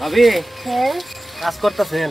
ভাবি হ্যাঁ? কাজ করতেছেন?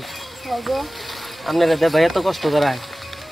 আপনারা দে ভাই এত কষ্ট করায়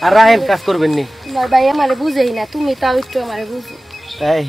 আর রাহেন কাজ করবেন নি? তোমার ভাই আমারে বুঝেই না তুমি তাও একটু আমারে বুঝো। তাই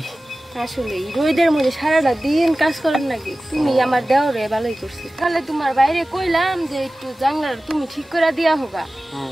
আসলে রোদের মধ্যে সারাটা দিন কাজ করেন নাকি? তুমি আমার দেওরে ভালোই করছি। তাহলে তোমার বাইরে কইলাম যে একটু জানলার তুমি ঠিক করে দিয়া হোগা।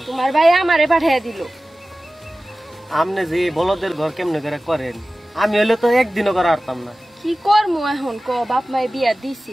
তোমার ভাই আমারে পাঠিয়ে দিল। আপনি যে বলদের ঘর কেমনে করে করেন? আমি হলে তো একদিনও করা পারতাম না। কি করমু এখন? ক বাপ মায়ে বিয়া দিছি।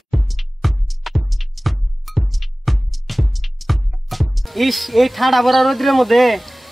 ইস এই ঠাডা ভরা রোদ্রের মধ্যে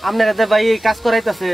আপনারা দে ভাই কাজ করাইতেছে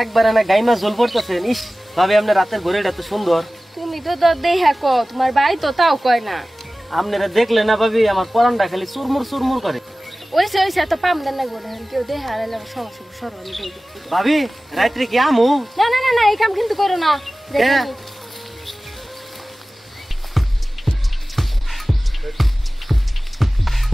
একবারে না গাইমা জল পড়তেছেন। ইস ভাবি আপনার রাতের ঘড়িটা তো সুন্দর। তুমি তো তো দেখা ক তোমার ভাই তো তাও কয় না। আপনারা দেখলে না ভাবি আমার পরানটা খালি চুরমুর চুরমুর করে। ওইসে ওইসে তো পাম দেন না গোটা কেউ দেখা আমার সমস্যা সরল ভাবি রাত্রে কি আমু? না না না না এই কাম কিন্তু করো না। দেখি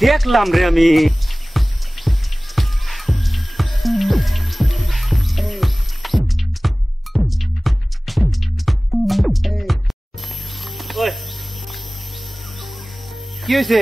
দেখলাম রে আমি। কি হয়েছে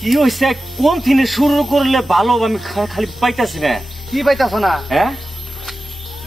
কি হয়েছে কোন থিনে শুরু করলে ভালো আমি খালি পাইতাছি না। কি পাইতাছ না? হ্যাঁ?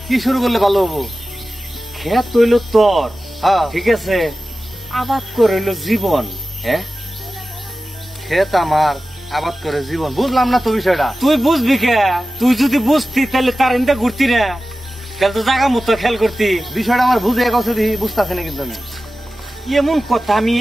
কি শুরু করলে ভালো হব? খেত তৈল তোর। হ্যাঁ। ঠিক আছে? আবাদ করে হইল জীবন। হ্যাঁ? খেত আমার আবাদ করে জীবন। বুঝলাম না তো বিষয়টা? তুই বুঝবি কে? তুই যদি বুঝতি তাহলে তার ইন্দা ঘুরতি না তাহলে তো জায়গা মতো খেয়াল করতি। বিষয়টা আমার বুঝে গেছে দিহি বুঝতেছে না কিন্তু আমি। এমন কথা আমি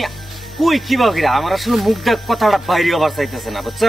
কই কিবা কিরা আমার আসলে মুখ দেখ কথাটা বাইরে আবার চাইতেছে না বুঝছ?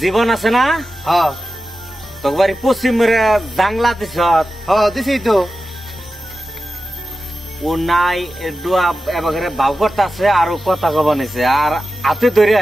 জীবন আছে না? হ্যাঁ। তকবারি পশ্চিম জাংলা দিছ। হ্যাঁ দিছি তো। ও নাই এবারে ভাব করতেছে আর কথা কব নিছে। আর হাতে ধরে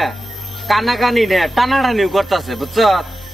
কানা কানি নে টানা টানি করতেছে বুঝছ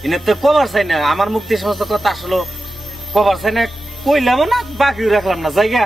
এনে তো কবার চাই না আমার মুক্তি সমস্ত কথা আসলে কবার চাই না কইলাম না বাকি রাখলাম না জায়গা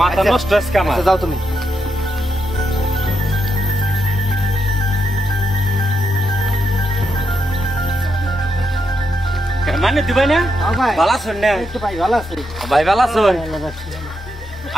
মাথা আচ্ছা। নষ্ট আমার আচ্ছা যাও তুমি। মানে দিবাই না? ভাই। ভালো আছেন না ভাই ভালো আছে ভাই ভালো আছেন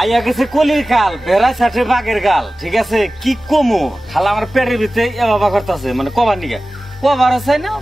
আইয়া গেছে কলির কাল বেড়াই সাথে বাঘের গাল ঠিক আছে? কি কমু? খালা আমার পেটের ভিতরে এ বাবা করতেছে মানে কবার নিকে কবার আছে না?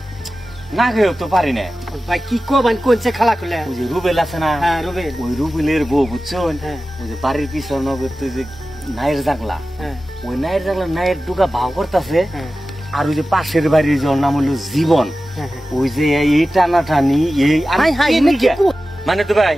না খেয়েও তো পারি না ভাই কি কবেন কোনছে খালা খুলে ওই যে রুবেল আছে না? হ্যাঁ রুবেল। ওই রুবেলের বউ বুঝছেন হ্যাঁ। ওই যে বাড়ির পিছনে তুই যে নায়ের জাগলা। হ্যাঁ। ওই নায়ের জাগলা নায়ের ডুকা ভাও করতেছে। হ্যাঁ। আর ওই যে পাশের বাড়ির যার নাম হলো জীবন। ওই যে এই টানা টানি এই মানে তো ভাই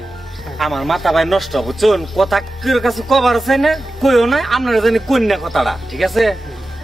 আমার মাথা ভাই নষ্ট বুঝছেন? কথা কেউ কাছে কবার আছে না কইও না আপনারা জানি কন্যা কথাটা ঠিক আছে?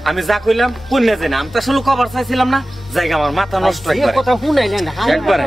আমি যা কইলাম কন্যা জানি। আমি তো আসলে কবার চাইছিলাম না জায়গা আমার মাথা নষ্ট একবারে। কথা শুনাইলেন একবারে।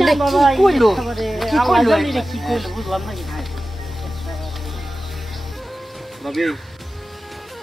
এটা কি কইলো? কি কইলো? ভাবি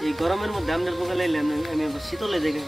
এই গরমের মধ্যে আপনার পোকা লাইলেন আমি শীতলে দেখে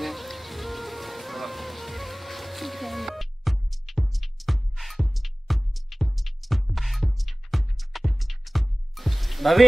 ভাবি?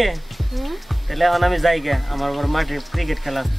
তাহলে এখন আমি যাই গে আমার আবার মাঠে ক্রিকেট খেলা। আছে।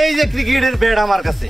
এই যে ক্রিকেটের ব্যাট আমার কাছে।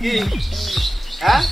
কি? হ্যাঁ?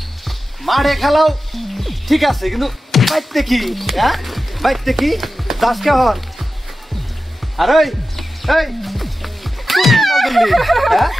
মাঠে খেলাও ঠিক আছে কিন্তু বাইতে কি? হ্যাঁ? বাইতে কি? দাস কেমন আর ওই এই হ্যাঁ?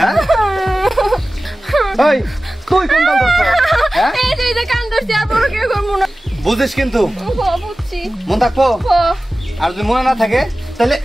হ্যাঁ? ওই, তুই কন্ডাল ধরছ? হ্যাঁ? এই যে এই যে কান ধরছি আর বড় কেউ করব না। বুঝিস কিন্তু। বুঝছি। মন থাকব? আর যদি মনে না থাকে তাহলে